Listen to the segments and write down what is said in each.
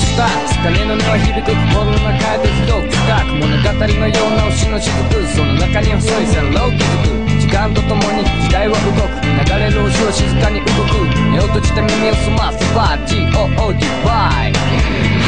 スターツ鐘の音は響く心の中で広く深く物語のような星の雫その中に細い線路を築く時間とともに時代は動く流れる星は静かに動く目を閉じて耳を澄ませば GOOD バイ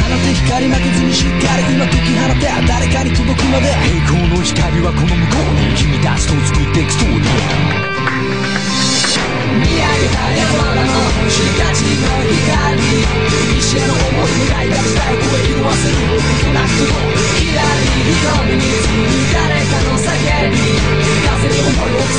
放て光負けずにしっかり今解き放て誰かに届くまで。栄光の光はこの向こうに。君たちと作っていくストーリー。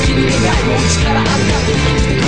君以外も力あった